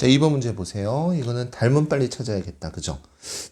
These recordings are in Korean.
자, 2번 문제 보세요. 이거는 닮은 빨리 찾아야겠다. 그죠?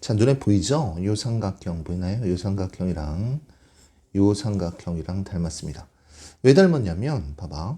자, 눈에 보이죠? 요 삼각형 보이나요? 요 삼각형이랑 요 삼각형이랑 닮았습니다. 왜 닮았냐면 봐봐.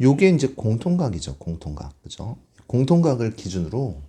요게 이제 공통각이죠. 공통각. 그죠? 공통각을 기준으로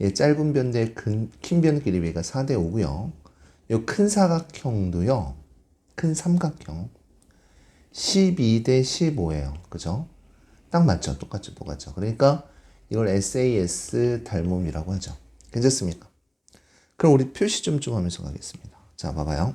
예, 짧은 변 대 긴 변 길이가 4대 5고요. 요 큰 사각형도요. 큰 삼각형 12대 15예요. 그죠? 딱 맞죠? 똑같죠? 똑같죠? 그러니까 이걸 SAS 닮음이라고 하죠. 괜찮습니까? 그럼 우리 표시 좀 좀 하면서 가겠습니다. 자, 봐봐요.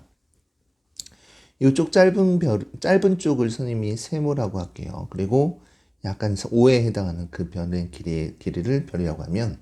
이쪽 짧은 별, 짧은 쪽을 선생님이 세모라고 할게요. 그리고 약간 5에 해당하는 그 변의 길이, 길이를 별이라고 하면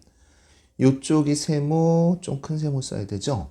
이쪽이 세모, 좀 큰 세모 써야 되죠?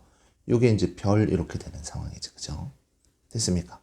요게 이제 별 이렇게 되는 상황이죠. 그죠? 됐습니까?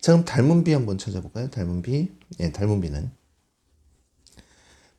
자, 그럼 닮은 비 한번 찾아볼까요? 닮은 비. 예, 닮은 비는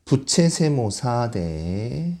부채 세모 4대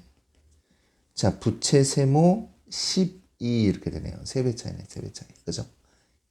자, 부채 세모 12 이렇게 되네요. 3배 차이네. 3배 차이. 그죠?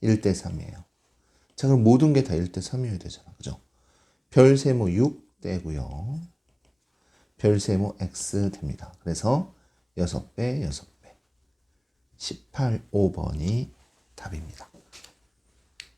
1대 3이에요. 자, 그럼 모든 게 다 1대 3이어야 되잖아. 그죠? 별 세모 6 떼고요. 별 세모 x 됩니다. 그래서 6배, 6배. 18, 5번이 답입니다.